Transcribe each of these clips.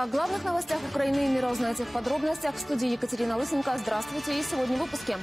О главных новостях Украины и мира узнаете в подробностях. В студии Екатерина Лысенко. Здравствуйте. И сегодня в выпуске.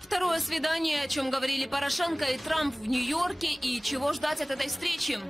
Второе свидание, о чем говорили Порошенко и Трамп в Нью-Йорке и чего ждать от этой встречи.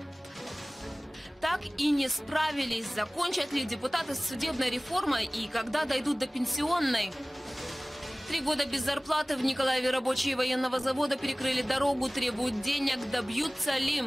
Так и не справились, закончат ли депутаты с судебной реформой и когда дойдут до пенсионной. Три года без зарплаты в Николаеве рабочие военного завода перекрыли дорогу, требуют денег, добьются ли.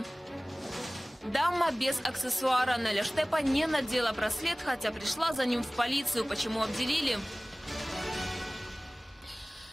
Дама без аксессуара Неля Штепа не надела браслет, хотя пришла за ним в полицию. Почему обделили?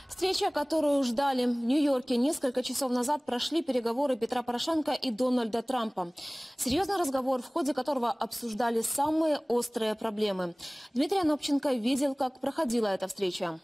Встреча, которую ждали в Нью-Йорке несколько часов назад, прошли переговоры Петра Порошенко и Дональда Трампа. Серьезный разговор, в ходе которого обсуждали самые острые проблемы. Дмитрий Анопченко видел, как проходила эта встреча.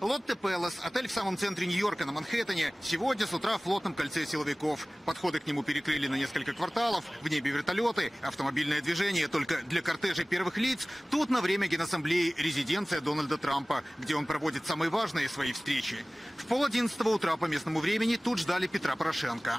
Лотте Пелос, отель в самом центре Нью-Йорка на Манхэттене, сегодня с утра в плотном кольце силовиков. Подходы к нему перекрыли на несколько кварталов, в небе вертолеты, автомобильное движение только для кортежей первых лиц. Тут на время Генассамблеи резиденция Дональда Трампа, где он проводит самые важные свои встречи. В пол одиннадцатого утра по местному времени тут ждали Петра Порошенко.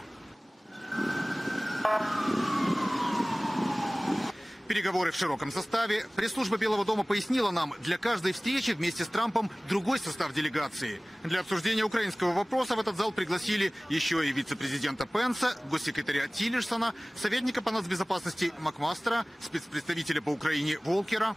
Переговоры в широком составе. Пресс-служба Белого дома пояснила нам, для каждой встречи вместе с Трампом другой состав делегации. Для обсуждения украинского вопроса в этот зал пригласили еще и вице-президента Пенса, госсекретаря Тиллерсона, советника по нацбезопасности Макмастера, спецпредставителя по Украине Волкера,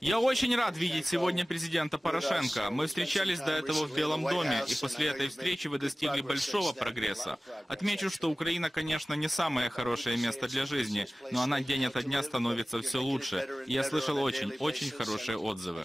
я очень рад видеть сегодня президента Порошенко. Мы встречались до этого в Белом доме, и после этой встречи вы достигли большого прогресса. Отмечу, что Украина, конечно, не самое хорошее место для жизни, но она день ото дня становится все лучше. И я слышал очень, очень хорошие отзывы.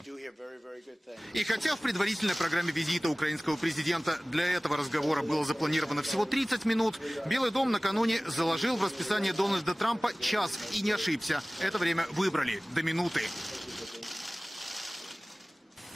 И хотя в предварительной программе визита украинского президента для этого разговора было запланировано всего 30 минут, Белый дом накануне заложил в расписание Дональда Трампа час и не ошибся. Это время выбрали до минуты.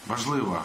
Важлива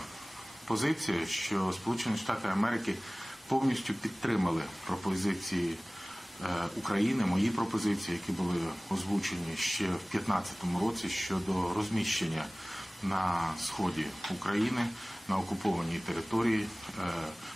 позиція, що Сполучені Штати Америки повністю підтримали пропозиції України, мої пропозиції, які були озвучені ще в 2015 році щодо розміщення на сході України на окупованій території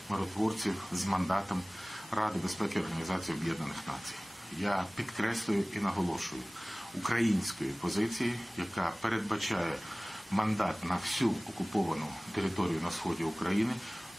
миротворців з мандатом Ради безпеки Організації Об'єднаних Націй. Я підкреслюю і наголошую української позиції, яка передбачає мандат на всю окуповану територію на сході України,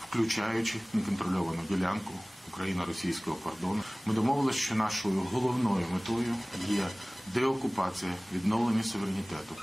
включаючи неконтрольовану ділянку україно-російського кордону. Ми домовилися, що нашою головною метою є деокупація, відновлення суверенітету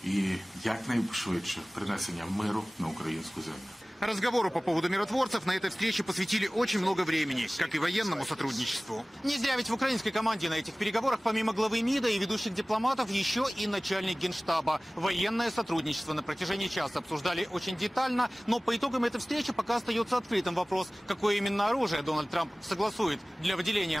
і якнайшвидше принесення миру на українську землю. Разговору по поводу миротворцев на этой встрече посвятили очень много времени, как и военному сотрудничеству. Не зря ведь в украинской команде на этих переговорах помимо главы МИДа и ведущих дипломатов еще и начальник генштаба. Военное сотрудничество на протяжении часа обсуждали очень детально, но по итогам этой встречи пока остается открытым вопрос, какое именно оружие Дональд Трамп согласует для выделения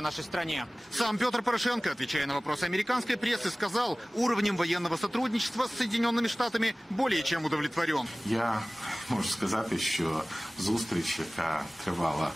нашей стране. Сам Петр Порошенко, отвечая на вопросы американской прессы, сказал, уровнем военного сотрудничества с Соединенными Штатами более чем удовлетворен. Я можу сказати, що зустріч, яка тривала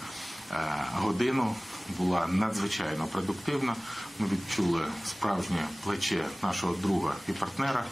годину, була надзвичайно продуктивна. Ми відчули справжнє плече нашого друга і партнера.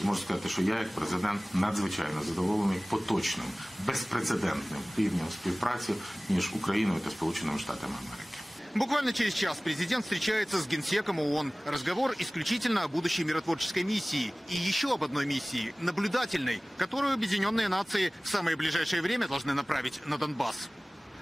І можу сказати, що я, як президент, надзвичайно задоволений поточним, безпрецедентним рівнем співпраці між Україною та Сполученими Штатами Америки. Буквально через час президент встречается с генсеком ООН. Разговор исключительно о будущей миротворческой миссии. И еще об одной миссии – наблюдательной, которую Объединенные Нации в самое ближайшее время должны направить на Донбасс.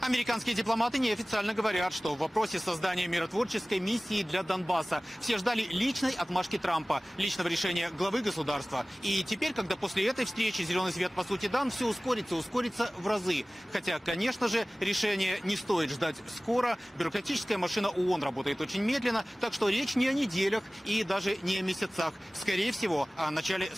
Американские дипломаты неофициально говорят, что в вопросе создания миротворческой миссии для Донбасса все ждали личной отмашки Трампа, личного решения главы государства. И теперь, когда после этой встречи зеленый свет по сути дан, все ускорится, ускорится в разы. Хотя, конечно же, решение не стоит ждать скоро. Бюрократическая машина ООН работает очень медленно, так что речь не о неделях и даже не о месяцах. Скорее всего, о начале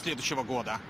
следующего года.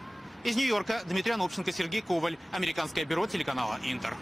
Из Нью-Йорка Дмитрий Анопченко, Сергей Коваль, Американское бюро телеканала «Интер».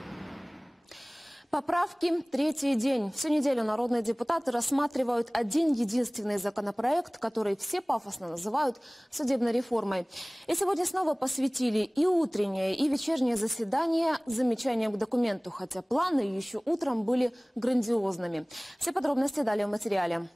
Поправки третий день. Всю неделю народные депутаты рассматривают один единственный законопроект, который все пафосно называют судебной реформой. И сегодня снова посвятили и утреннее, и вечернее заседание замечаниям к документу, хотя планы еще утром были грандиозными. Все подробности далее в материале.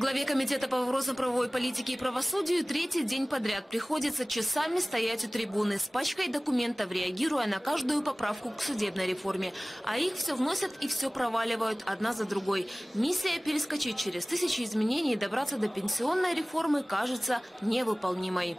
Главе Комитета по вопросам правовой политики и правосудию третий день подряд приходится часами стоять у трибуны с пачкой документов, реагируя на каждую поправку к судебной реформе. А их все вносят и все проваливают одна за другой. Миссия перескочить через тысячи изменений и добраться до пенсионной реформы кажется невыполнимой.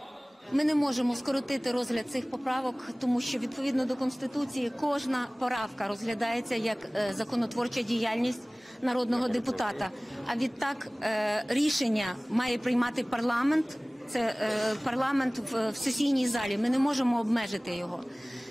Ми не можемо скоротити розгляд цих поправок, тому що відповідно до конституції кожна поправка розглядається як е, законотворча діяльність народного депутата. А відтак е, рішення має приймати парламент. Це е, парламент в, в сесійній залі. Ми не можемо обмежити його.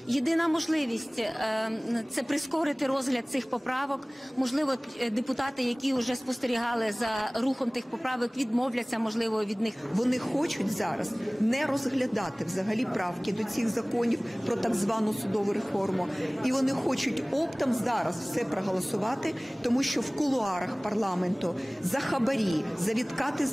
Єдина можливість е, це прискорити розгляд цих поправок. Можливо, е, депутати, які вже спостерігали за рухом тих поправок, відмовляться можливо від них. Вони хочуть зараз не розглядати взагалі правки до цих законів про так звану судову реформу, і вони хочуть оптом зараз все проголосувати, тому що в кулуарах парламенту за хабарі, за відкати з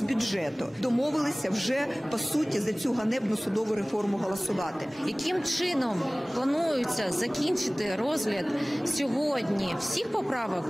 бюджету домовилися вже по суті за цю ганебну судову реформу голосувати. Яким чином планується закінчити розгляд сьогодні всіх поправок?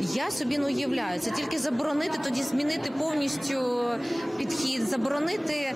Я собі не уявляю. Це тільки заборонити, тоді змінити повністю підхід, заборонити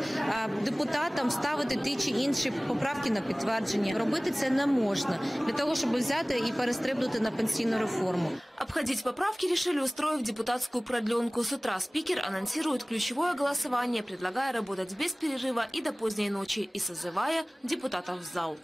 депутатам ставити ті чи інші поправки на підтвердження. Робити це не можна для того, щоб взяти і перестрибнути на пенсійну реформу. Обходить поправки решили, устроив депутатскую продленку. С утра спикер анонсирует ключевое голосование, предлагая работать без перерыва и до поздней ночи, и созывая депутатов в зал.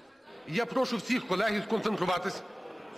Я прошу всіх колег сконцентруватись.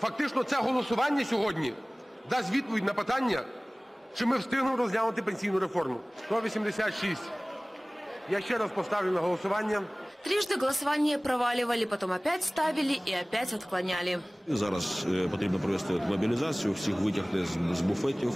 Фактично, це голосування сьогодні дасть відповідь на питання, чи ми встигнемо розглянути пенсійну реформу. 186. Я ще раз поставлю на голосування. Трижды голосование проваливали, потом опять ставили и опять отклоняли. Зараз е, потрібно провести мобілізацію, всіх витягти з, з буфетів,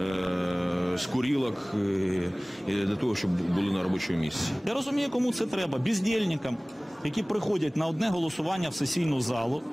е, з курілок, е, для того, щоб були на робочому місці. Я розумію, кому це треба. Бездільникам, які приходять на одне голосування в сесійну залу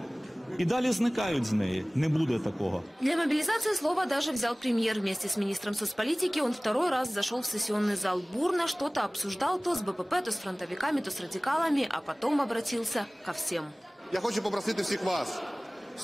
і далі зникають з неї. Не буде такого. Для мобилизации слова даже взял премьер. Вместе с министром соцполитики он второй раз зашел в сессионный зал. Бурно что-то обсуждал то с БПП, то с фронтовиками, то с радикалами, а потом обратился ко всем. Я хочу попросити всіх вас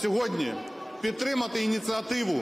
сьогодні підтримати ініціативу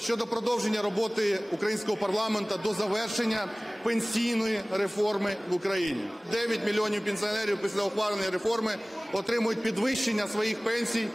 щодо продовження роботи українського парламенту до завершення Пенсійної реформи в Україні. 9 мільйонів пенсіонерів після ухваленої реформи отримують підвищення своїх пенсій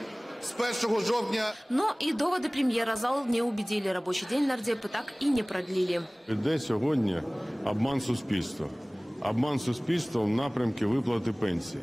з 1 жовтня Но и доводы премьера зал не убедили. Рабочий день нардепы так и не продлили. Іде сьогодні обман суспільства. Обман суспільства в напрямки виплати пенсій.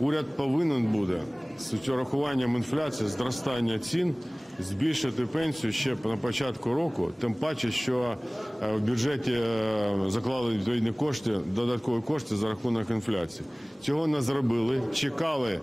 Уряд повинен буде з урахуванням інфляції, зростання цін збільшити пенсію ще на початку року, тим паче, що е, в бюджеті е, заклали відповідні кошти, додаткові кошти за рахунок інфляції. Цього не зробили, чекали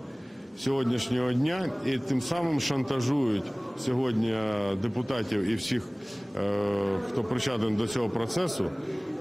сьогоднішнього дня і тим самим шантажують сьогодні е, депутатів і всіх, хто причетний до цього процесу,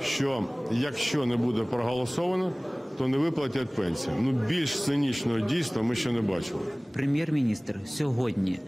що якщо не буде проголосовано, то не виплатять пенсію. Ну більш цинічного дійства ми ще не бачили. Прем'єр-міністр сьогодні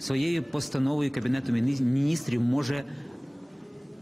своєю постановою Кабінету Міні- міністрів може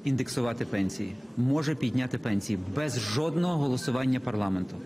індексувати пенсії, може підняти пенсії без жодного голосування парламенту.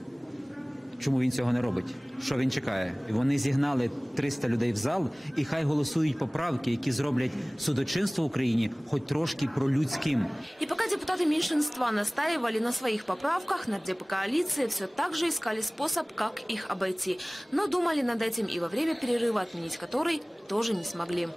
Чому він цього не робить? Що він чекає? Вони зігнали 300 людей в зал, і хай голосують поправки, які зроблять судочинство в Україні хоч трошки пролюдським. И пока депутаты меньшинства настаивали на своих поправках, нардепы коалиции все так же искали способ, как их обойти. Но думали над этим и во время перерыва, отменить который тоже не смогли.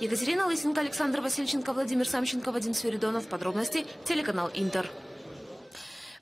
Екатерина Лысенко, Александр Васильченко, Владимир Самченко, Вадим Свиридонов. Подробности телеканал Интер.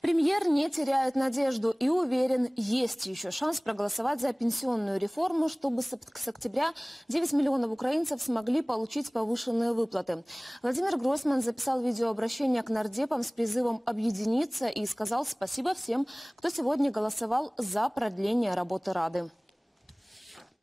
Премьер не теряет надежду и уверен, есть еще шанс проголосовать за пенсионную реформу, чтобы с октября 9 миллионов украинцев смогли получить повышенные выплаты. Владимир Гройсман записал видеообращение к нардепам с призывом объединиться и сказал спасибо всем, кто сегодня голосовал за продление работы Рады.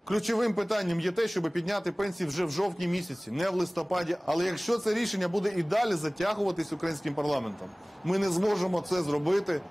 Ключовим питанням є те, щоб підняти пенсії вже в жовтні місяці, не в листопаді. Але якщо це рішення буде і далі затягуватись українським парламентом, ми не зможемо це зробити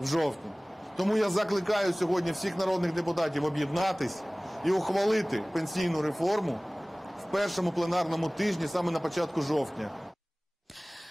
в жовтні. Тому я закликаю сьогодні всіх народних депутатів об'єднатись і ухвалити пенсійну реформу в першому пленарному тижні, саме на початку жовтня.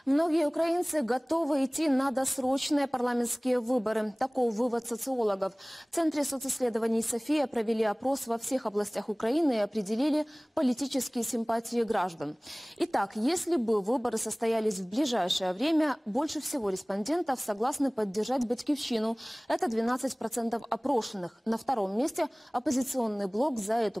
Многие украинцы готовы идти на досрочные парламентские выборы. Таков вывод социологов. В Центре социсследований «София» провели опрос во всех областях Украины и определили политические симпатии граждан. Итак, если бы выборы состоялись в ближайшее время, больше всего респондентов согласны поддержать «Батькивщину». Это 12% опрошенных. На втором месте оппозиционный блок за эту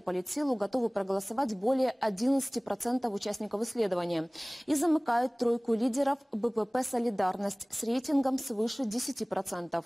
политсилу готовы проголосовать более 11% участников исследования. И замыкает тройку лидеров лидеров БПП «Солидарность» с рейтингом свыше 10%.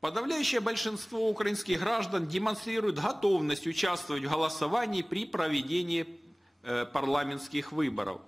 Подавляющее большинство украинских граждан демонстрирует готовность участвовать в голосовании при проведении э, парламентских выборов.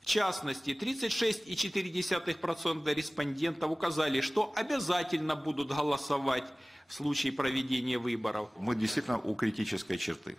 В частности, 36,4% респондентов указали, что обязательно будут голосовать в случае проведения выборов. Мы действительно у критической черты.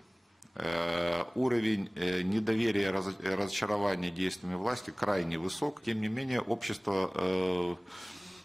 Э, уровень э, недоверия, разочарования действиями власти крайне высок. Тем не менее, общество э,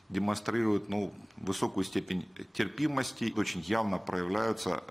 демонстрирует ну, высокую степень терпимости. Очень явно проявляются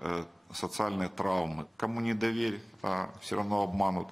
социальные травмы. Кому не доверь, а все равно обманут.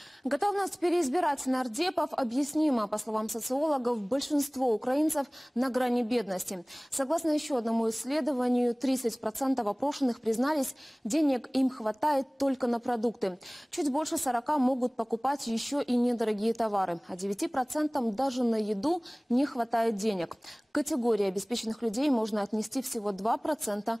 Готовность переизбирать нардепов объяснима, по словам социологов, большинство украинцев на грани бедности. Согласно еще одному исследованию, 30% опрошенных признались, денег им хватает только на продукты. Чуть больше 40 могут покупать еще и недорогие товары, а 9% даже на еду не хватает денег. К категории обеспеченных людей можно отнести всего 2%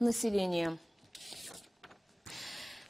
населения.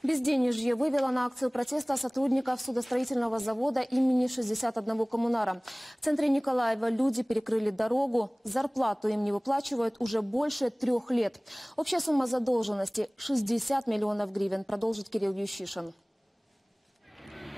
Безденежье вывело на акцию протеста сотрудников судостроительного завода имени 61 коммунара. В центре Николаева люди перекрыли дорогу. Зарплату им не выплачивают уже больше трех лет. Общая сумма задолженности – 60 миллионов гривен, продолжит Кирилл Ющишин.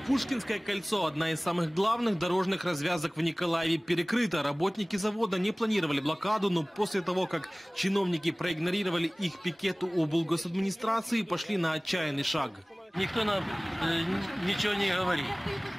Пушкинское кольцо – одна из самых главных дорожных развязок в Николаеве перекрыта. Работники завода не планировали блокаду, но после того, как чиновники проигнорировали их пикет у облгосадминистрации, пошли на отчаянный шаг. Никто нам э, ничего не говорит.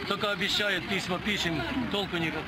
Только обещают, письма пишем, толку никакого.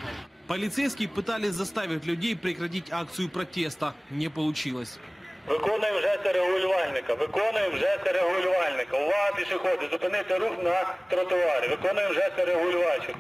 Полицейские пытались заставить людей прекратить акцию протеста. Не получилось. Виконуємо жести регулювальника, виконуємо жести регулювальника. Увага пішоходи, зупинити рух на тротуарі. Виконуємо жести регулювачів.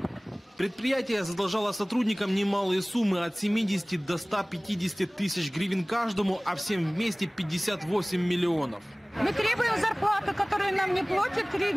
Предприятие задолжало сотрудникам немалые суммы от 70 до 150 тысяч гривен каждому, а всем вместе 58 миллионов. Мы требуем зарплату, которую нам не платят три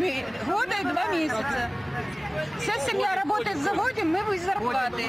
года и два месяца. Вся семья работает в заводе, мы без зарплаты.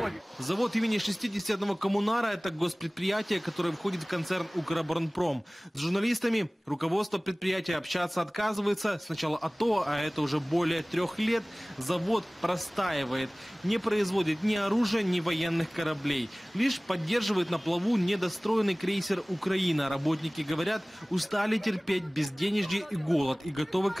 Завод имени 61 коммунара – это госпредприятие, которое входит в концерн «Укроборонпром». С журналистами руководство предприятия общаться отказывается. Сначала АТО, а это уже более трех лет, завод простаивает. Не производит ни оружия, ни военных кораблей. Лишь поддерживает на плаву недостроенный крейсер «Украина». Работники говорят, устали терпеть безденежье и голод и готовы к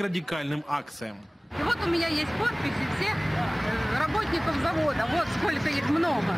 радикальным акциям. И вот у меня есть подписи всех э, работников завода. Вот сколько их много.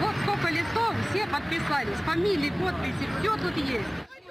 Вот сколько листов, все подписались. Фамилии, подписи, все тут есть.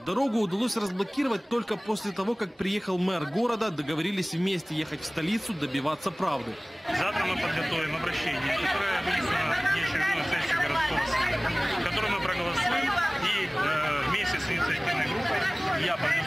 Дорогу удалось разблокировать только после того, как приехал мэр города, договорились вместе ехать в столицу, добиваться правды. Завтра мы подготовим обращение, которое вынесено на очередную сессию городского совета, которое мы проголосуем, и э, вместе с инициативной группой я Украины.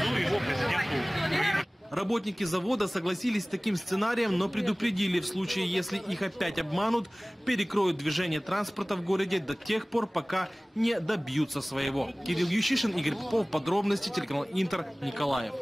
Работники завода согласились с таким сценарием, но предупредили, в случае, если их опять обманут, перекроют движение транспорта в городе до тех пор, пока не добьются своего. Кирилл Ющишин, Игорь Попов, подробности, телеканал Интер, Николаев.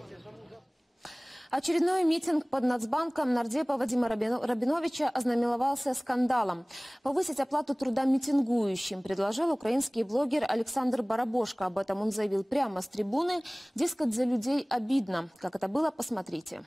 Очередной митинг под Нацбанком нардепа Вадима Рабиновича ознаменовался скандалом. Повысить оплату труда митингующим предложил украинский блогер Александр Барабошко. Об этом он заявил прямо с трибуны. Дескать, за людей обидно. Как это было, посмотрите.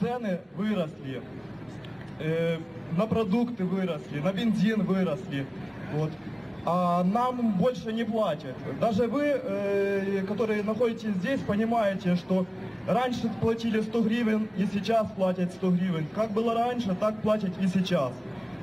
Цены выросли, э, на продукты выросли, на бензин выросли. Вот а нам больше не платят. Даже вы, э, которые находитесь здесь, понимаете, что раньше платили 100 гривен и сейчас платят 100 гривен. Как было раньше, так платят и сейчас.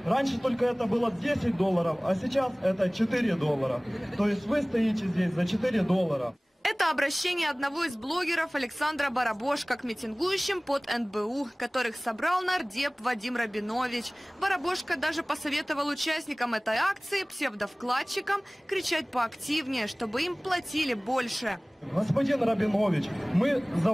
Раньше только это было 10 долларов, а сейчас это 4 доллара. То есть вы стоите здесь за 4 доллара. Это обращение одного из блогеров Александра Барабошка к митингующим под НБУ, которых собрал нардеп Вадим Рабинович. Барабошка даже посоветовал участникам этой акции, псевдовкладчикам, кричать поактивнее, чтобы им платили больше. Господин Рабинович, мы за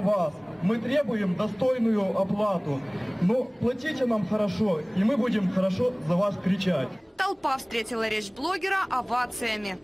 вас. Мы требуем достойную оплату. Но платите нам хорошо, и мы будем хорошо за вас кричать. Толпа встретила речь блогера овациями.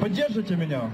Поддержите меня?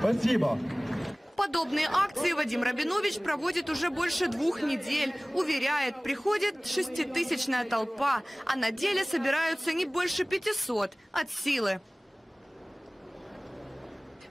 Спасибо. Подобные акции Вадим Рабинович проводит уже больше двух недель. Уверяет, приходит шеститысячная толпа, а на деле собираются не больше 500 от силы.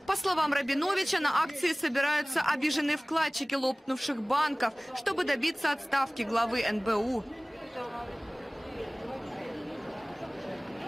По словам Рабиновича, на акции собираются обиженные вкладчики лопнувших банков, чтобы добиться отставки главы НБУ.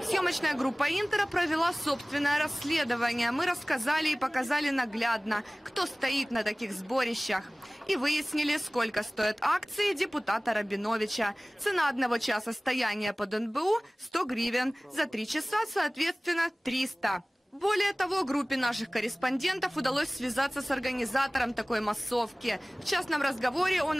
Съемочная группа «Интера» провела собственное расследование. Мы рассказали и показали наглядно, кто стоит на таких сборищах. И выяснили, сколько стоят акции депутата Рабиновича. Цена одного часа стояния под НБУ – 100 гривен. За три часа, соответственно, 300. Более того, группе наших корреспондентов удалось связаться с организатором такой массовки. В частном разговоре он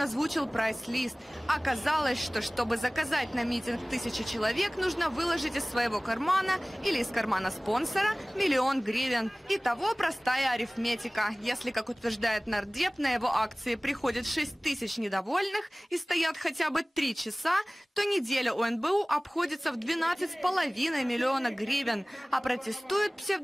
озвучил прайс-лист. Оказалось, что чтобы заказать на митинг тысячи человек, нужно выложить из своего кармана или из кармана спонсора миллион гривен. Итого простая арифметика. Если, как утверждает нардеп, на его акции приходит 6 тысяч недовольных и стоят хотя бы 3 часа, то неделя у НБУ обходится в 12,5 миллиона гривен, а протестуют псевдо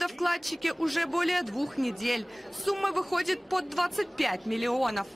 вкладчики уже более двух недель. Сумма выходит под 25 миллионов.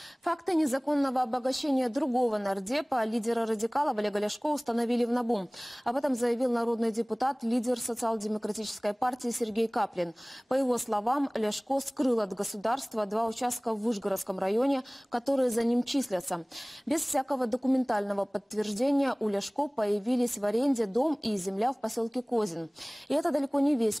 Факты незаконного обогащения другого нардепа, лидера радикалов Олега Ляшко, установили в НАБУ. Об этом заявил народный депутат, лидер социал-демократической партии Сергей Каплин. По его словам, Ляшко скрыл от государства два участка в Вышгородском районе, которые за ним числятся. Без всякого документального подтверждения у Ляшко появились в аренде дом и земля в поселке Козин. И это далеко не весь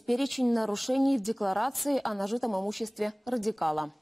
перечень нарушений в декларации о нажитом имуществе радикала.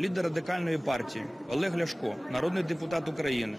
Лідер радикальної партії Олег Ляшко, народний депутат України,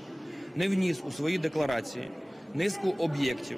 не вніс у свої декларації низку об'єктів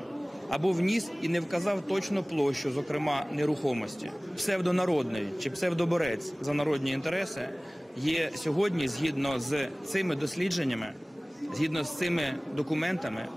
або вніс і не вказав точно площу, зокрема нерухомості. Псевдонародний чи псевдоборець за народні інтереси є сьогодні, згідно з цими дослідженнями, згідно з цими документами,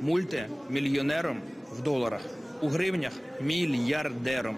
мультимільйонером в доларах, у гривнях мільярдером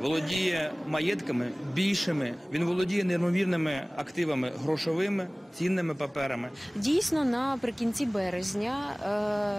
володіє маєтками більшими. Він володіє неймовірними активами грошовими, цінними паперами. Дійсно, наприкінці березня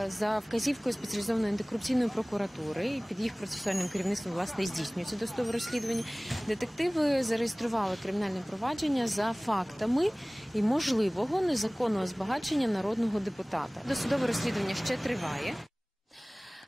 е, за вказівкою спеціалізованої антикорупційної прокуратури і під їх процесуальним керівництвом власне здійснюється досудове розслідування. Детективи зареєстрували кримінальне провадження за фактами і можливого незаконного збагачення народного депутата. Досудове розслідування ще триває.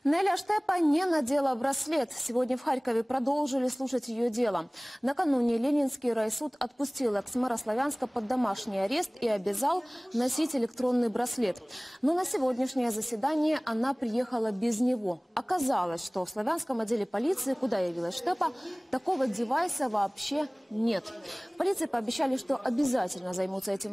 Неля Штепа не надела браслет. Сегодня в Харькове продолжили слушать ее дело. Накануне Ленинский райсуд отпустил экс-мэра Славянска под домашний арест и обязал носить электронный браслет. Но на сегодняшнее заседание она приехала без него. Оказалось, что в Славянском отделе полиции, куда явилась Штепа, такого девайса вообще нет. В полиции пообещали, что обязательно займутся этим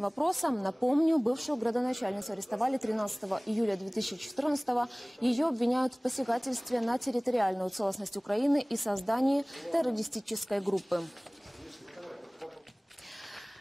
вопросом. Напомню, бывшую градоначальницу арестовали 13 июля 2014 -го. Ее обвиняют в посягательстве на территориальную целостность Украины и создании террористической группы.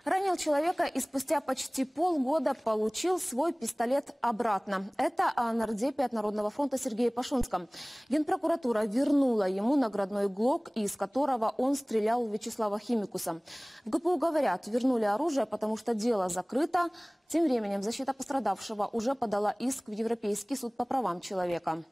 Ранил человека и спустя почти полгода получил свой пистолет обратно. Это о нардепе от Народного фронта Сергея Пашунском. Генпрокуратура вернула ему наградной ГЛОК, из которого он стрелял в Вячеслава Химикуса. В ГПУ говорят, вернули оружие, потому что дело закрыто. Тем временем защита пострадавшего уже подала иск в Европейский суд по правам человека.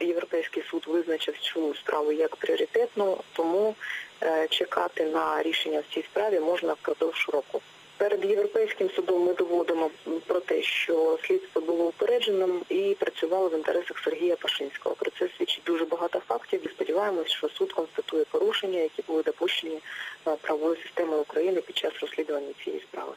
Європейський суд визначив цю справу як пріоритетну, тому е, чекати на рішення в цій справі можна впродовж року. Перед європейським судом ми доводимо про те, що слідство було упередженим і працювало в інтересах Сергія Пашинського. Про це свідчить дуже багато фактів. І сподіваємось, що суд констатує порушення, які були допущені е, правовою системою України під час розслідування цієї справи.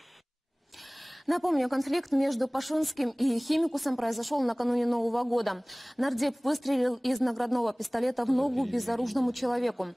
Напомню, конфликт между Пашинским и Химикусом произошел накануне Нового года. Нардеп выстрелил из наградного пистолета в ногу безоружному человеку.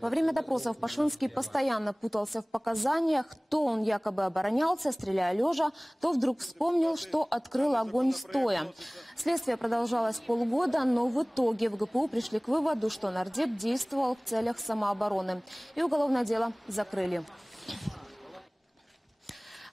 Во время допросов Пашинский постоянно путался в показаниях. То он якобы оборонялся, стреляя лежа, то вдруг вспомнил, что открыл огонь стоя. Следствие продолжалось полгода, но в итоге в ГПУ пришли к выводу, что нардеп действовал в целях самообороны. И уголовное дело закрыли.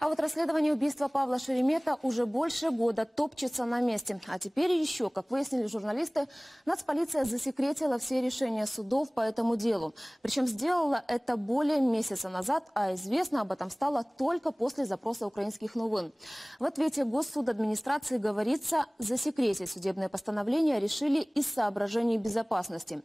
А вот расследование убийства Павла Шеремета уже больше года топчется на месте. А теперь еще, как выяснили журналисты, нацполиция засекретила все решения судов по этому делу. Причем сделала это более месяца назад, а известно об этом стало только после запроса украинских новин. В ответе Госсуд администрации говорится, засекретить судебное постановление решили из соображений безопасности.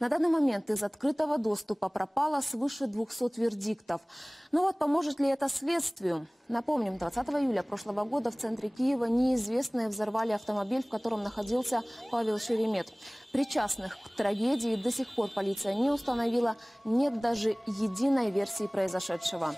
На данный момент из открытого доступа пропало свыше 200 вердиктов. Но вот поможет ли это следствию? Напомним, 20 июля прошлого года в центре Киева неизвестные взорвали автомобиль, в котором находился Павел Шеремет. Причастных к трагедии до сих пор полиция не установила. Нет даже единой версии произошедшего.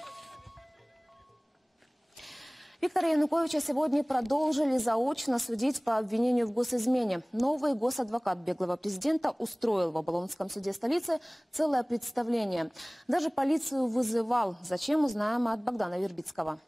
Виктора Януковича сегодня продолжили заочно судить по обвинению в госизмене. Новый госадвокат беглого президента устроил в Оболонском суде столицы целое представление. Даже полицию вызывал. Зачем, узнаем от Богдана Вербицкого.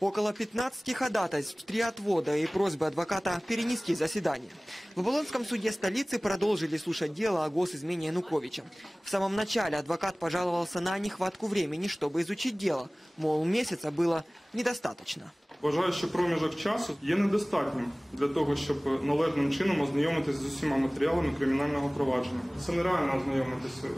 Около 15 ходатайств, три отвода и просьбы адвоката перенести заседание. В Оболонском суде столицы продолжили слушать дело о госизмене Януковича. В самом начале адвокат пожаловался на нехватку времени, чтобы изучить дело. Мол, месяца было недостаточно. Вважаю, що проміжок часу є недостатнім для того, щоб належним чином ознайомитися з усіма матеріалами кримінального провадження. Це нереально ознайомитися,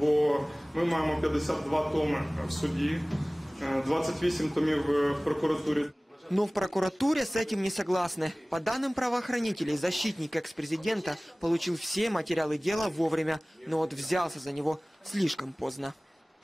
бо ми маємо 52 томи в суді, е, 28 томів е, в прокуратурі. Но в прокуратуре с этим не согласны. По данным правоохранителей, защитник экс-президента получил все материалы дела вовремя, но вот взялся за него слишком поздно.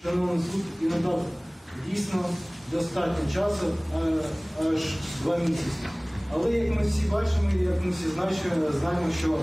Шановний суд і надав дійсно достатньо часу, е, аж два місяці. Але як ми всі бачимо, і як ми всі знаємо, знаємо, що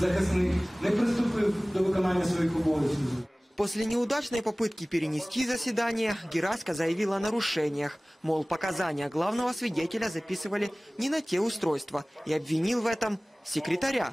захисник не приступив до виконання своїх обов'язків. После неудачной попытки перенести заседание, Гераська заявил о нарушениях. Мол, показания главного свидетеля записывали не на те устройства и обвинил в этом секретаря.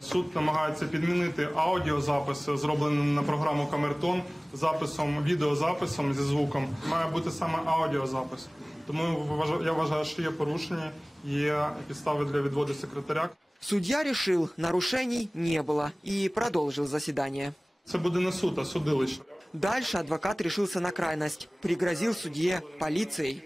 Суд намагається підмінити аудіозапис, зроблений на програму Камертон, записом, відеозаписом зі звуком. Має бути саме аудіозапис. Тому вважа- я вважаю, що є порушення, є підстави для відводу секретаря. Судья решил, нарушений не было и продолжил заседание. Це буде не суд, а судилище. Дальше адвокат решился на крайность. Пригрозил судье полицией.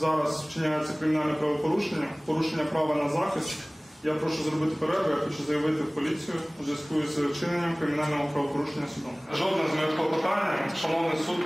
Зараз вчиняється кримінальне правопорушення, порушення права на захист. Я прошу зробити перерву, я хочу заявити в поліцію у зв'язку з вчиненням кримінального правопорушення судом. Жодне з моїх клопотань, шановний суд,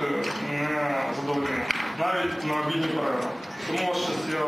не задовольнив. Навіть на обідню перерву. Тому щось я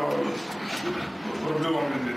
роблю вам відвід.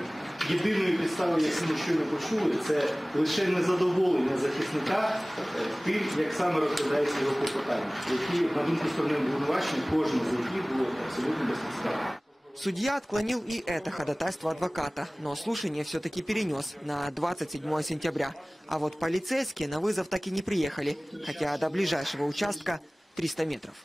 Єдиною підставою, яку ми щойно почули, це лише незадоволення захисника е, тим, як саме розглядається його клопотання, які, на думку сторони обвинувачення, кожне з яких було абсолютно безпідставним. Судья отклонил и это ходатайство адвоката, но слушание все-таки перенес на 27 сентября. А вот полицейские на вызов так и не приехали, хотя до ближайшего участка 300 метров.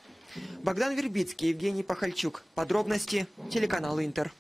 Богдан Вербицкий, Евгений Пахальчук. Подробности телеканал Интер.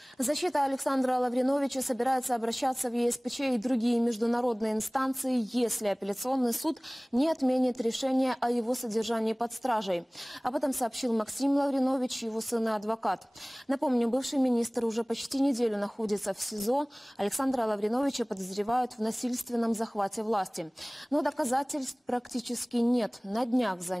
Защита Александра Лавриновича собирается обращаться в ЕСПЧ и другие международные инстанции, если апелляционный суд не отменит решение о его содержании под стражей. Об этом сообщил Максим Лавринович, его сын и адвокат. Напомню, бывший министр уже почти неделю находится в СИЗО. Александра Лавриновича подозревают в насильственном захвате власти. Но доказательств практически нет. На днях за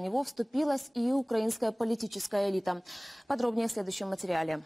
него вступилась и украинская политическая элита. Подробнее в следующем материале.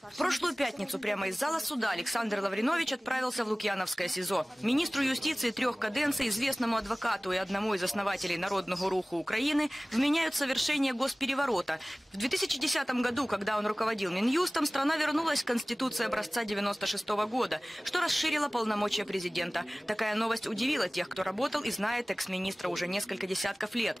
В прошлую пятницу прямо из зала суда Александр Лавринович отправился в Лукьяновское СИЗО. Министру юстиции трех каденций, известному адвокату и одному из основателей Народного руху Украины вменяют совершение госпереворота. В 2010 году, когда он руководил Минюстом, страна вернулась к Конституции образца 96 года, что расширило полномочия президента. Такая новость удивила тех, кто работал и знает экс-министра уже несколько десятков лет.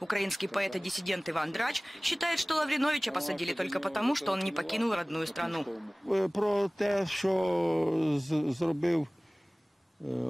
Украинский поэт и диссидент Иван Драч считает, что Лавриновича посадили только потому, что он не покинул родную страну. Е, Про з- зробив е,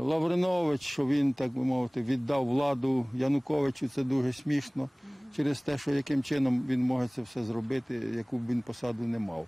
Лавринович, що він, так би мовити, віддав владу Януковичу, це дуже смішно через те, що яким чином він може це все зробити, яку б він посаду не мав.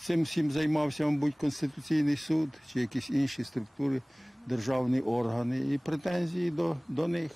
Цим всім займався, мабуть, Конституційний суд чи якісь інші структури, державні органи і претензії до, до них.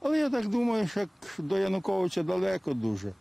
Але я так думаю, що до Януковича далеко дуже.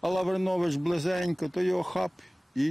А Лавринович близенько, то його хап і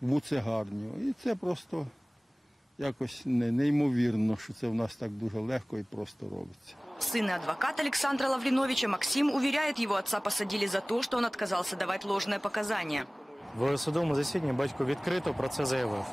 в буцегарню. І це просто якось не, неймовірно, що це в нас так дуже легко і просто робиться. Сын и адвокат Александра Лавриновича Максим уверяет, его отца посадили за то, что он отказался давать ложные показания. В судовому засіданні батько відкрито про це заявив.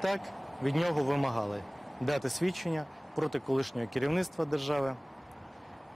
Так, від нього вимагали дати свідчення проти колишнього керівництва держави,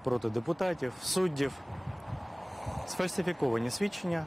проти депутатів, суддів, сфальсифіковані свідчення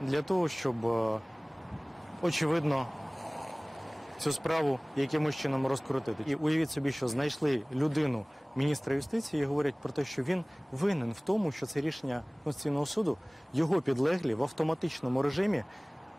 для того, щоб, е, очевидно, цю справу якимось чином розкрутити. І уявіть собі, що знайшли людину міністра юстиції і говорять про те, що він винен в тому, що це рішення Конституційного суду його підлеглі в автоматичному режимі,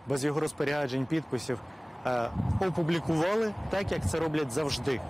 без його розпоряджень, підписів, е, опублікували так, як це роблять завжди.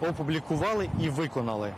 Опублікували і виконали.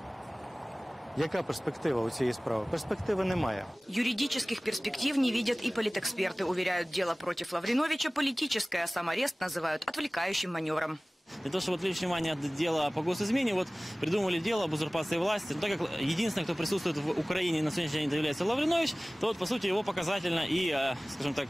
Яка перспектива у цієї справи? Перспективи немає. Юридических перспектив не видят и политэксперты. Уверяют, дело против Лавриновича политическое, а сам арест называют отвлекающим маневром. Для того, чтобы отвлечь внимание от дела по госизмене, вот придумали дело об узурпации власти. Но так как единственный, кто присутствует в Украине на сегодняшний день, это является Лавринович, то вот, по сути, его показательно и, э, скажем так,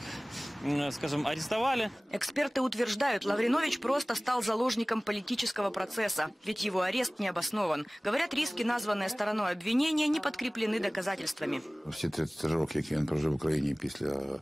м, скажем, арестовали. Эксперты утверждают, Лавринович просто стал заложником политического процесса, ведь его арест не обоснован. Говорят, риски, названные стороной обвинения, не подкреплены доказательствами. Всі 33 роки, які він прожив в Україні після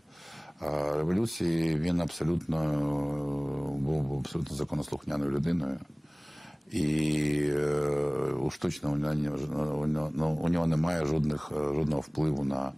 а, революції, він абсолютно е, був абсолютно законослухняною людиною. І е, у нього, ну, у нього немає жодних, е, жодного впливу на,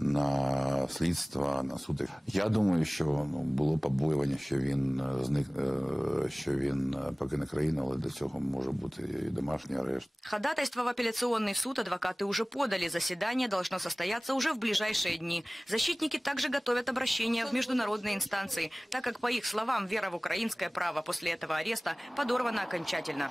на слідство, на суди. Я думаю, що ну, було побоювання, що він е, зник, е, що він е, покине країну, але для цього може бути і домашній арешт. Ходатайство в апелляционный суд адвокаты уже подали. Заседание должно состояться уже в ближайшие дни. Защитники также готовят обращение в международные инстанции, так как, по их словам, вера в украинское право после этого ареста подорвана окончательно.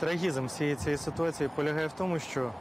Трагізм всієї цієї ситуації полягає в тому, що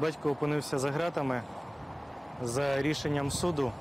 батько опинився за ґратами за рішенням суду.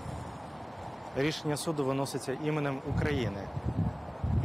Рішення суду виноситься іменем України.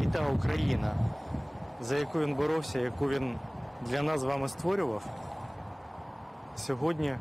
І та Україна, за яку він боровся, яку він для нас з вами створював, сьогодні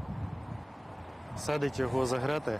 садить його за грати.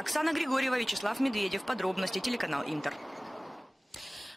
Оксана Григорьева, Вячеслав Медведєв. Подробності Телеканал Интер.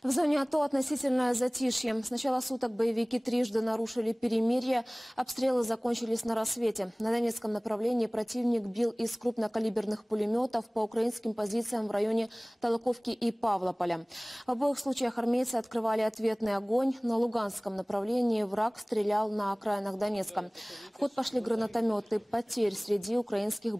В зоне АТО относительное затишье. С начала суток боевики трижды нарушили перемирие. Обстрелы закончились на рассвете. На Донецком направлении противник бил из крупнокалиберных пулеметов по украинским позициям в районе Толоковки и Павлополя. В обоих случаях армейцы открывали ответный огонь. На Луганском направлении враг стрелял на окраинах Донецка. В ход пошли гранатометы. Потерь среди украинских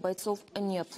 бойцов нет.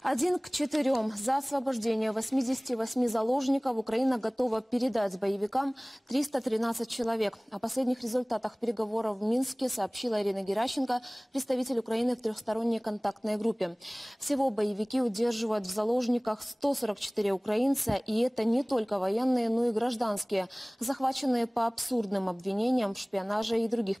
Один к четырем. За освобождение 88 заложников Украина готова передать боевикам 313 человек. О последних результатах переговоров в Минске сообщила Ирина Геращенко, представитель Украины в трехсторонней контактной группе. Всего боевики удерживают в заложниках 144 украинца, и это не только военные, но и гражданские, захваченные по абсурдным обвинениям в шпионаже и других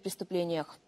преступлениях.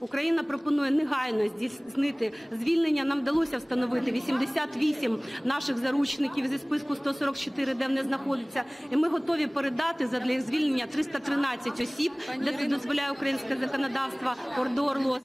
Україна пропонує негайно здійснити звільнення. Нам вдалося встановити 88 наших заручників зі списку 144, де вони знаходяться. І ми готові передати задля їх звільнення 313 осіб, де це дозволяє українське законодавство Ордо Орло.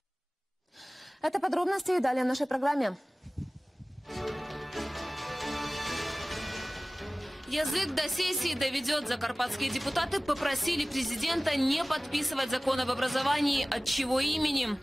Это подробности и далее в нашей программе. Язык до сессии доведет. Закарпатские депутаты попросили президента не подписывать закон об образовании. От чего имени?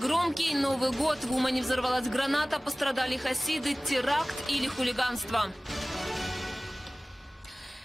Громкий Новый год. В Умане взорвалась граната, пострадали хасиды, теракт или хулиганство.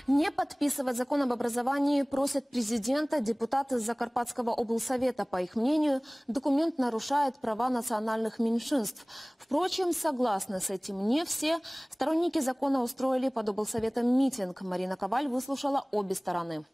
Не подписывать закон об образовании просят президента депутаты Закарпатского облсовета. По их мнению, документ нарушает права национальных меньшинств. Впрочем, согласны с этим не все. Сторонники закона устроили под облсоветом митинг. Марина Коваль выслушала обе стороны.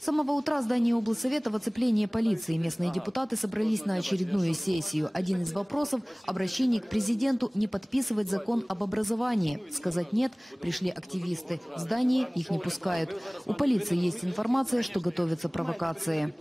С самого утра здание облсовета в оцеплении полиции. Местные депутаты собрались на очередную сессию. Один из вопросов – обращение к президенту не подписывать закон об образовании. Сказать «нет» пришли активисты. В здание их не пускают. У полиции есть информация, что готовятся провокации.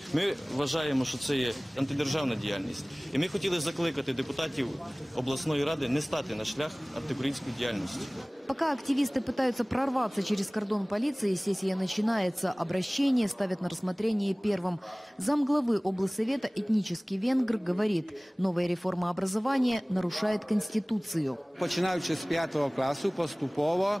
Ми вважаємо, що це є антидержавна діяльність. І ми хотіли закликати депутатів обласної ради не стати на шлях антиукраїнської діяльності. Пока активисты пытаются прорваться через кордон полиции, сессия начинается. Обращение обращение ставят на рассмотрение первым. Замглавы облсовета этнический венгр говорит, новая реформа образования нарушает Конституцию. Починаючи з 5 класу, поступово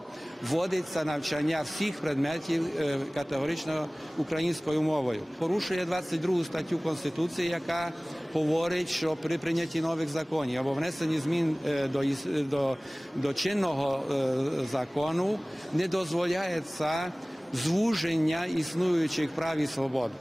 вводиться навчання всіх предметів е, категорично українською мовою. Порушує 22 статтю Конституції, яка говорить, що при прийнятті нових законів або внесенні змін е, до, до, до чинного е, закону не дозволяється звуження існуючих прав і свобод.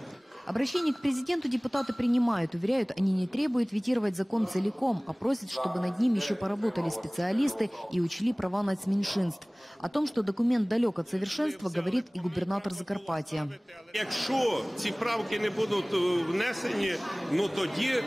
Обращение к президенту депутаты принимают. Уверяют, они не требуют ветировать закон целиком, а просят, чтобы над ним еще поработали специалисты и учли права нацменьшинств. О том, что документ далек от совершенства, говорит и губернатор Закарпатья. Якщо ці правки не будуть е, внесені, ну тоді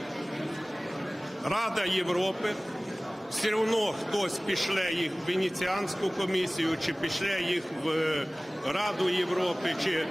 Рада Європи все одно хтось пішле їх в Венеціанську комісію, чи пішле їх в е, Раду Європи, чи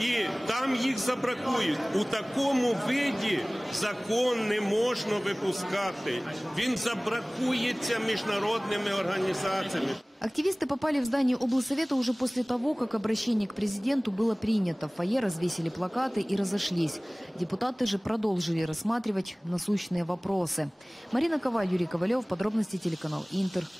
і там їх забракують. У такому виді закон не можна випускати. Він забракується міжнародними організаціями. Активисты попали в здание облсовета уже после того, как обращение к президенту было принято. В фойе развесили плакаты и разошлись. Депутаты же продолжили рассматривать насущные вопросы. Марина Коваль, Юрий Ковалев. Подробности телеканал Интер.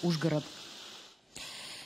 Ужгород.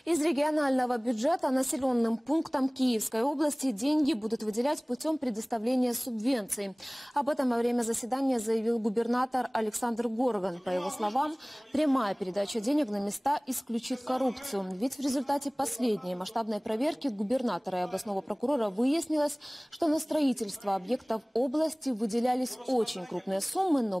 Из регионального бюджета населенным пунктам Киевской области деньги будут выделять путем предоставления субвенций. Об этом во время заседания заявил губернатор Александр Горган. По его словам, прямая передача денег на места исключит коррупцию. Ведь в результате последней масштабной проверки губернатора и областного прокурора выяснилось, что на строительство объектов области выделялись очень крупные суммы, но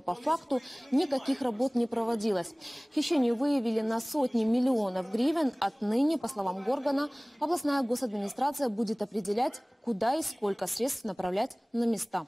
по факту никаких работ не проводилось. Хищению выявили на сотни миллионов гривен. Отныне, по словам Горгана, областная госадминистрация будет определять, куда и сколько средств направлять на места.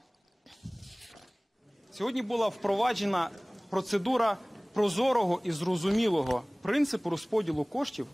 Сьогодні була впроваджена процедура прозорого і зрозумілого принципу розподілу коштів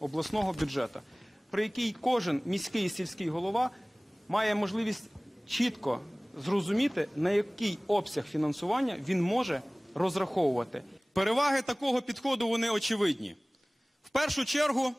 обласного бюджету, при якій кожен міський і сільський голова має можливість чітко зрозуміти, на який обсяг фінансування він може розраховувати. Переваги такого підходу вони очевидні. В першу чергу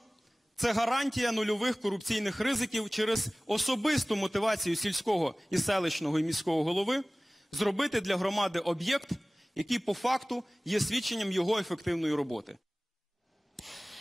це гарантія нульових корупційних ризиків через особисту мотивацію сільського і селищного і міського голови зробити для громади об'єкт, який по факту є свідченням його ефективної роботи.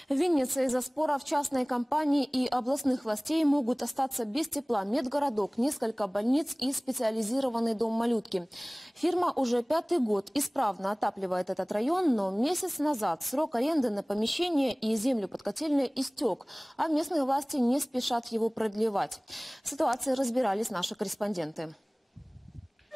В Виннице из-за спора в частной компании и областных властей могут остаться без тепла медгородок, несколько больниц и специализированный дом малютки. Фирма уже пятый год исправно отапливает этот район, но месяц назад срок аренды на помещение и землю под котельные истек, а местные власти не спешат его продлевать. В ситуации разбирались наши корреспонденты.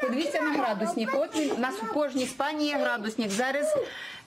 Подивіться на градусник. От він, у нас у кожній спальні є градусник. Зараз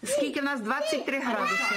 скільки в нас 23 градуси.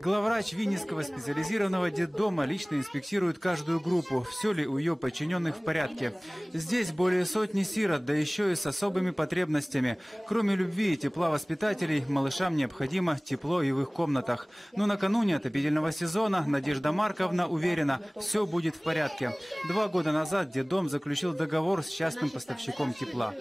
Главврач Винницкого специализированного детдома лично инспектирует каждую группу, все ли у ее подчиненных в порядке. Здесь более сотни сирот, да еще и с особыми потребностями. Кроме любви и тепла воспитателей, малышам необходимо тепло и в их комнатах. Но накануне отопительного сезона Надежда Марковна уверена, все будет в порядке. Два года назад детдом заключил договор с частным поставщиком тепла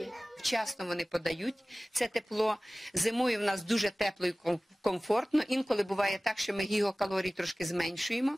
Вчасно вони подають це тепло. Зимою в нас дуже тепло і ком- комфортно. Інколи буває так, що ми гігакалорій трошки зменшуємо,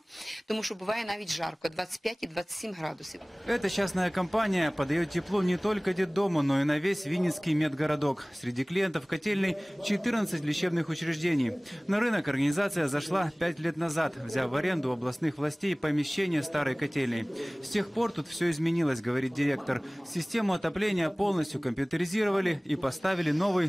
тому що буває навіть жарко 25 і 27 градусів. Эта частная компания подает тепло не только детдому, но и на весь Винницкий медгородок. Среди клиентов котельной 14 лечебных учреждений. На рынок организация зашла 5 лет назад, взяв в аренду у областных властей помещение старой котельной. С тех пор тут все изменилось, говорит директор. Систему отопления полностью компьютеризировали и поставили новый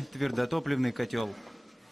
твердотопливный котел.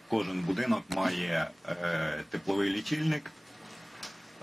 Кожен будинок має е, тепловий лічильник.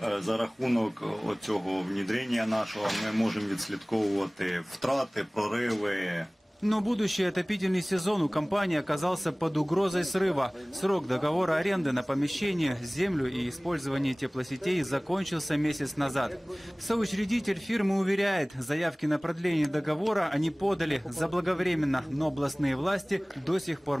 Е, За рахунок цього внідрення нашого ми можемо відслідковувати втрати, прориви. Но будущий отопительный сезон у компании оказался под угрозой срыва. Срок договора аренды на помещение, землю и использование теплосетей закончился месяц назад. Соучредитель фирмы уверяет, заявки на продление договора они подали заблаговременно, но областные власти до сих пор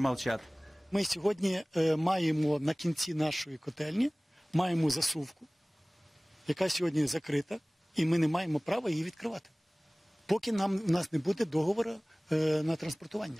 молчат. Ми сьогодні е, маємо на кінці нашої котельні маємо засувку, яка сьогодні закрита, і ми не маємо права її відкривати, поки нам у нас не буде договору е, на транспортування.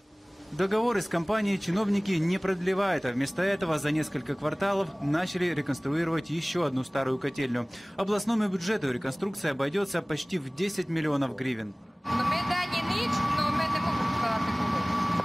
Договоры с компанией чиновники не продлевают, а вместо этого за несколько кварталов начали реконструировать еще одну старую котельню. Областному бюджету реконструкция обойдется почти в 10 миллионов гривен. Ми день і ніч, ну ми не можемо сказати коли.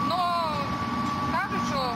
Ну кажуть, що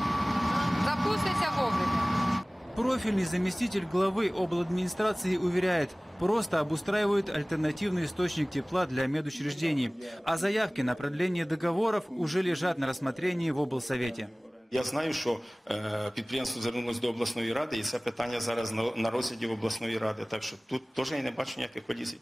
запуститься вовремя. Профильный заместитель главы обладминистрации уверяет, просто обустраивают альтернативный источник тепла для медучреждений, а заявки на продление договоров уже лежат на рассмотрении в облсовете. Я знаю, що е, підприємство звернулося до обласної ради, і це питання зараз на, на розгляді в обласної ради. Так що тут теж я не бачу ніяких колізій.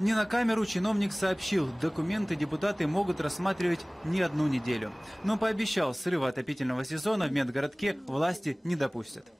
Не на камеру чиновник сообщил, документы депутаты могут рассматривать не одну неделю. Но пообещал, срыва отопительного сезона в медгородке власти не допустят.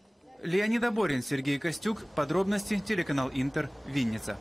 Леонид Аборин, Сергей Костюк. Подробности телеканал Интер. Винница.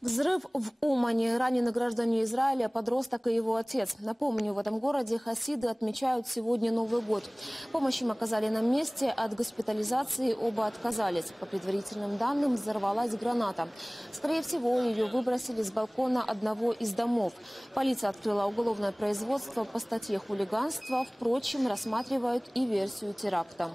Взрыв в Умане. Ранены граждане Израиля, подросток и его отец. Напомню, в этом городе хасиды отмечают сегодня Новый год. Помощь им оказали на месте, от госпитализации оба отказались. По предварительным данным, взорвалась граната. Скорее всего, ее выбросили с балкона одного из домов. Полиция открыла уголовное производство по статье хулиганства. Впрочем, рассматривают и версию теракта.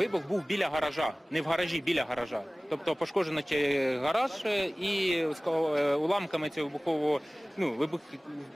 Вибух був біля гаража, не в гаражі, біля гаража. Тобто пошкоджено гараж е, і е, уламками цього вибухового, ну, вибух,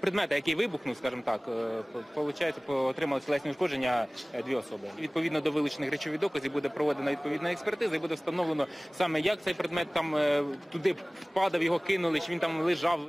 предмета, який вибухнув, скажімо так, е, получається, по- отримали тілесні ушкодження е, дві особи. Відповідно до вилучених речових доказів буде проведена відповідна експертиза і буде встановлено саме, як цей предмет там е, туди впадав, його кинули, чи він там лежав.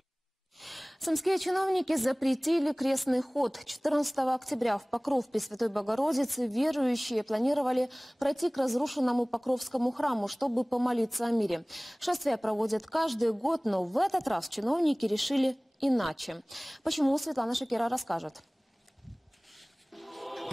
Сумские чиновники запретили крестный ход. 14 октября в Покров Пресвятой Богородицы верующие планировали пройти к разрушенному Покровскому храму, чтобы помолиться о мире. Шествие проводят каждый год, но в этот раз чиновники решили иначе. Почему, Светлана Шакира расскажет.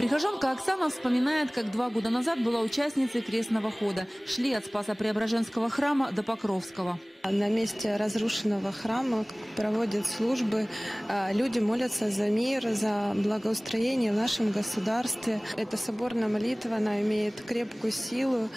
Прихожанка Оксана вспоминает, как два года назад была участницей крестного хода. Шли от Спаса Преображенского храма до Покровского. На месте разрушенного храма проводят службы. а, Люди молятся за мир, за благоустроение в нашем государстве. Эта соборная молитва, она имеет крепкую силу.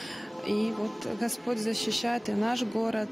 И вот Господь защищает и наш город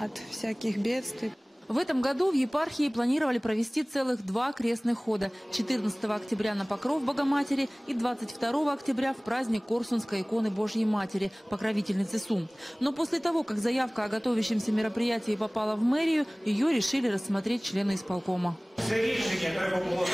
от всяких бедствий. В этом году в епархии планировали провести целых два крестных хода. 14 октября на Покров Богоматери и 22 октября в праздник Корсунской иконы Божьей Матери, покровительницы Сум. Но после того, как заявка о готовящемся мероприятии попала в мэрию, ее решили рассмотреть члены исполкома. Це рішення треба було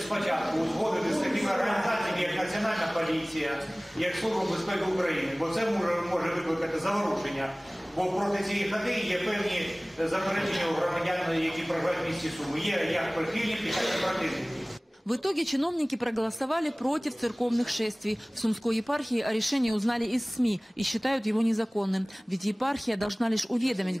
спочатку узгодити з такими організаціями, як Національна поліція, як Служба безпеки України, бо це може, може викликати заворушення. Бо проти цієї ходи є певні заперечення у громадян, які проживають в місті Суми. Є як прихильники, так і противники. В итоге чиновники проголосовали против церковных шествий. В Сумской епархии о решении узнали из СМИ и считают его незаконным. Ведь епархия должна лишь уведомить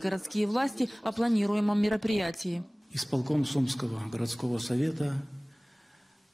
городские власти о планируемом мероприятии. Исполком Сумского городского совета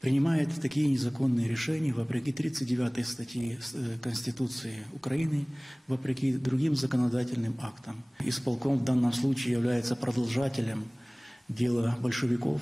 принимает такие незаконные решения вопреки 39 статье э, Конституции Украины, вопреки другим законодательным актам. Исполком в данном случае является продолжателем дела большевиков,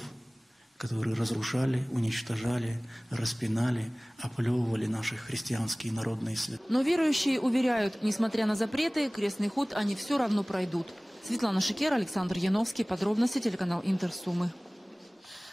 которые разрушали, уничтожали, распинали, оплевывали наши христианские народные святые. Но верующие уверяют, несмотря на запреты, крестный ход они все равно пройдут. Светлана Шикер, Александр Яновский. Подробности телеканал Интер Сумы.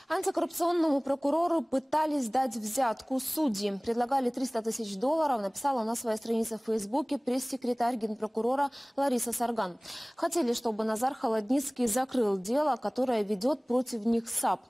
Антикоррупционному прокурору пытались дать взятку судьи. Предлагали 300 тысяч долларов, написала на своей странице в Фейсбуке пресс-секретарь генпрокурора Лариса Сарган. Хотели, чтобы Назар Холодницкий закрыл дело, которое ведет против них САП.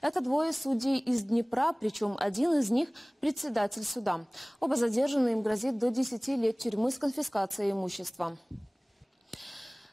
Это двое судей из Днепра, причем один из них председатель суда. Оба задержанные им грозит до 10 лет тюрьмы с конфискацией имущества.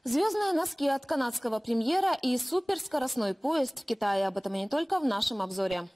Звездные носки от канадского премьера и суперскоростной поезд в Китае. Об этом и не только в нашем обзоре.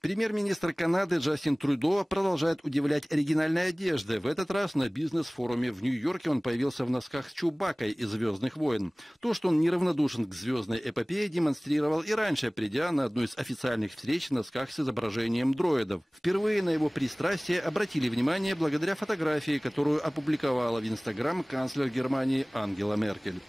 Премьер-министр Канады Джастин Трюдо продолжает удивлять оригинальной одеждой. В этот раз на бизнес-форуме в Нью-Йорке он появился в носках с Чубакой из «Звездных войн». То, что он неравнодушен к звездной эпопее, демонстрировал и раньше, придя на одну из официальных встреч в носках с изображением дроидов. Впервые на его пристрастие обратили внимание благодаря фотографии, которую опубликовала в Инстаграм канцлер Германии Ангела Меркель.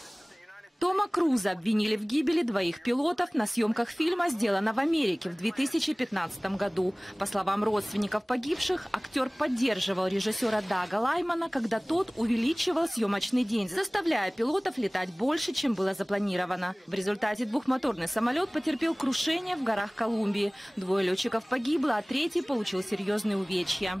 Тома Круза обвинили в гибели двоих пилотов на съемках фильма «Сделано в Америке» в 2015 году. По словам родственников погибших, актер поддерживал режиссера Дага Лаймана, когда тот увеличивал съемочный день, заставляя пилотов летать больше, чем было запланировано. В результате двухмоторный самолет потерпел крушение в горах Колумбии. Двое летчиков погибло, а третий получил серьезные увечья.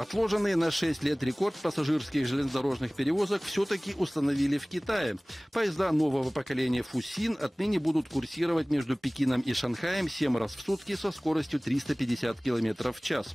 Отложенный на 6 лет рекорд пассажирских железнодорожных перевозок все-таки установили в Китае. Поезда нового поколения «Фусин» отныне будут курсировать между Пекином и Шанхаем 7 раз в сутки со скоростью 350 км в час.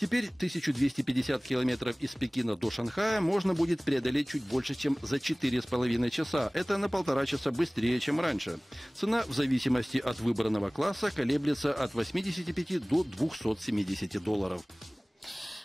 Теперь 1250 км из Пекина до Шанхая можно будет преодолеть чуть больше, чем за 4,5 часа. Это на полтора часа быстрее, чем раньше. Цена в зависимости от выбранного класса колеблется от 85 до 270 долларов.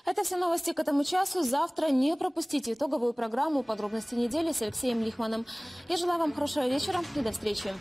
Это все новости к этому часу. Завтра не пропустите итоговую программу «Подробности недели» с Алексеем Лихманом. Я желаю вам хорошего вечера и до встречи.